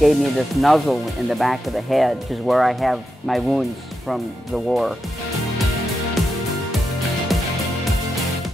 gave me this nuzzle in the back of the head, which is where I have my wounds from the war.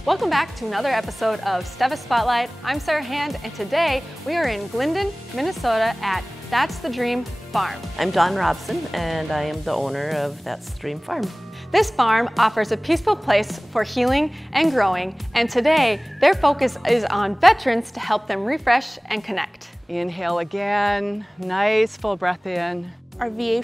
Welcome back to another episode of Steffes Spotlight. I'm Sarah Hand, and today we are in Glyndon, Minnesota at That's the Dream Farm. I'm Dawn Robson, and I am the owner of That's the Dream Farm. This farm offers a peaceful place for healing and growing, and today their focus is on veterans to help them refresh and connect. Inhale again, nice full breath in. Our VA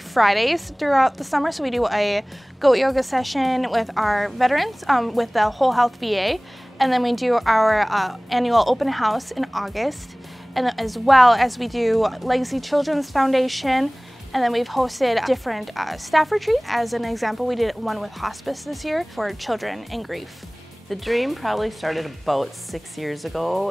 Fridays throughout the summer, so we do a goat yoga session with our veterans um, with the Whole Health VA, and then we do our uh, annual open house in August, and as well as we do Legacy Children's Foundation and then we've hosted different uh, staff retreats. As an example, we did one with hospice this year for children in grief. The dream probably started about six years ago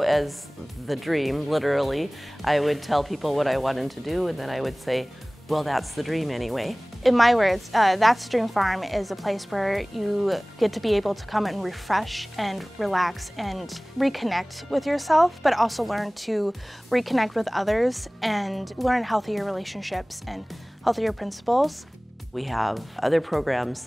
as the dream, literally. I would tell people what I wanted to do and then I would say, well, that's the dream anyway. In my words, uh, That's Dream Farm is a place where you get to be able to come and refresh and relax and reconnect with yourself, but also learn to reconnect with others and learn healthier relationships and healthier principles. We have other programs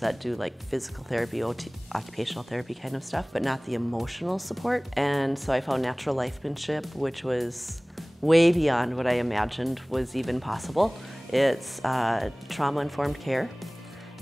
that do like physical therapy, OT, occupational therapy kind of stuff, but not the emotional support. And so I found natural lifemanship, which was way beyond what I imagined was even possible. It's uh, trauma-informed care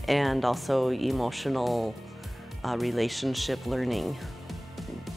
and also emotional uh, relationship learning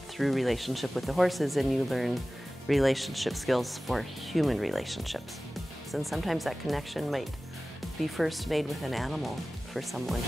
through relationship with the horses and you learn relationship skills for human relationships. And sometimes that connection might be first made with an animal for someone.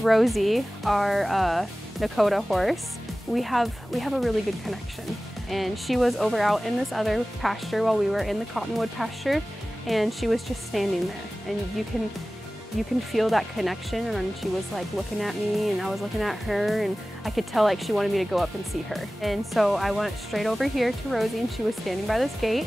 Rosie, our uh, Nakota horse, we have, we have a really good connection and she was over out in this other pasture while we were in the cottonwood pasture and she was just standing there and you can you can feel that connection and she was like looking at me and I was looking at her and I could tell like she wanted me to go up and see her. And so I went straight over here to Rosie and she was standing by this gate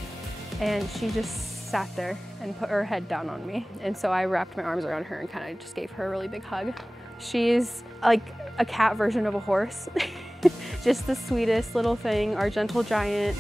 and she just sat there and put her head down on me. And so I wrapped my arms around her and kind of just gave her a really big hug. She's like a cat version of a horse. Just the sweetest little thing, our gentle giant.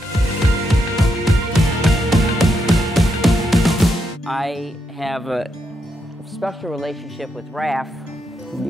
I have a special relationship with Raph.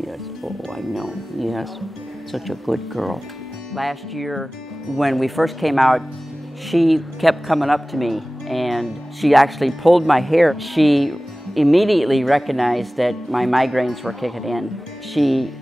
Yes, oh, I know, yes, such a good girl. Last year, when we first came out, she kept coming up to me and she actually pulled my hair. She immediately recognized that my migraines were kicking in. She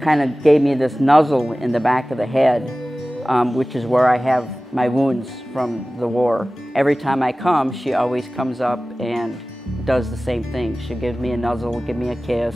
kind of gave me this nuzzle in the back of the head, um, which is where I have my wounds from the war. Every time I come, she always comes up and does the same thing. She gives me a nuzzle, give me a kiss.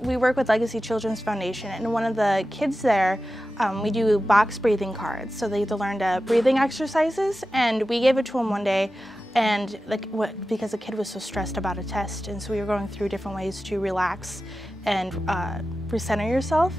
We work with Legacy Children's Foundation and one of the kids there, um, we do box breathing cards. So they get to learn to breathing exercises and we gave it to them one day and like what, because the kid was so stressed about a test and so we were going through different ways to relax and uh, recenter yourself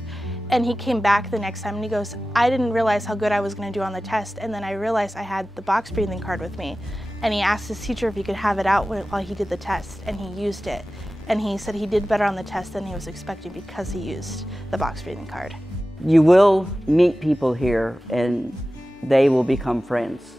and he came back the next time and he goes I didn't realize how good I was going to do on the test and then I realized I had the box breathing card with me and he asked his teacher if he could have it out while he did the test and he used it and he said he did better on the test than he was expecting because he used the box breathing card. You will meet people here and they will become friends.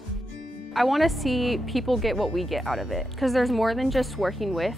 I want to see people get what we get out of it because there's more than just working with,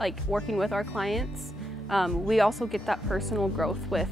like working with our clients. Um, we also get that personal growth with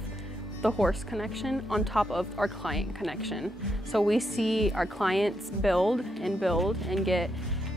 the horse connection on top of our client connection. So we see our clients build and build and get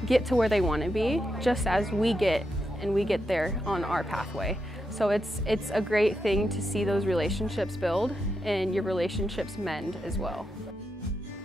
get to where they want to be just as we get and we get there on our pathway. So it's it's a great thing to see those relationships build and your relationships mend as well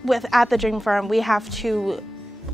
with at the Dream Farm, we have to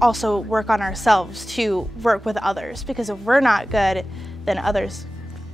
also work on ourselves to work with others because if we're not good, then others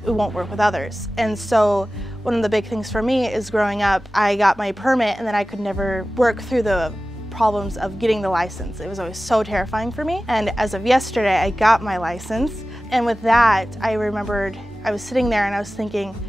won't work with others. And so one of the big things for me is growing up, I got my permit and then I could never work through the problems of getting the license. It was always so terrifying for me. And as of yesterday, I got my license. And with that, I remembered I was sitting there and I was thinking,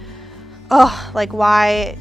oh, like why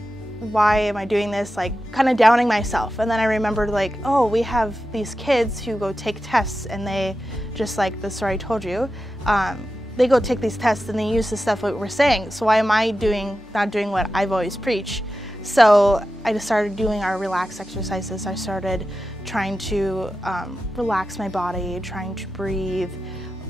why am I doing this? Like kind of downing myself. And then I remembered like, oh, we have these kids who go take tests and they, just like the story I told you, um, they go take these tests and they use the stuff that we're saying. So why am I doing not doing what I've always preached? So I just started doing our relax exercises. I started trying to um, relax my body, trying to breathe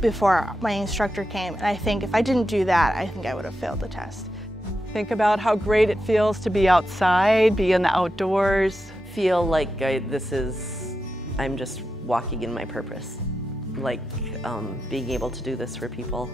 before my instructor came. And I think if I didn't do that, I think I would have failed the test. Think about how great it feels to be outside, be in the outdoors. Feel like I, this is, I'm just walking in my purpose. Like um, being able to do this for people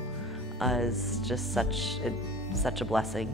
uh, is just such, it, such a blessing.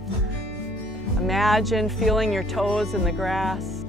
Imagine feeling your toes in the grass.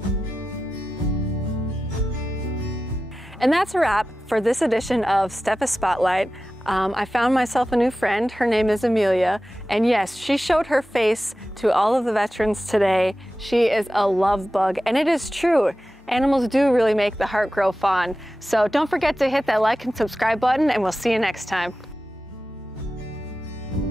And that's a wrap for this edition of Steffes Spotlight. Um, I found myself a new friend. Her name is Amelia. And yes, she showed her face to all of the veterans today. She is a love bug. And it is true. Animals do really make the heart grow fond. So don't forget to hit that like and subscribe button and we'll see you next time.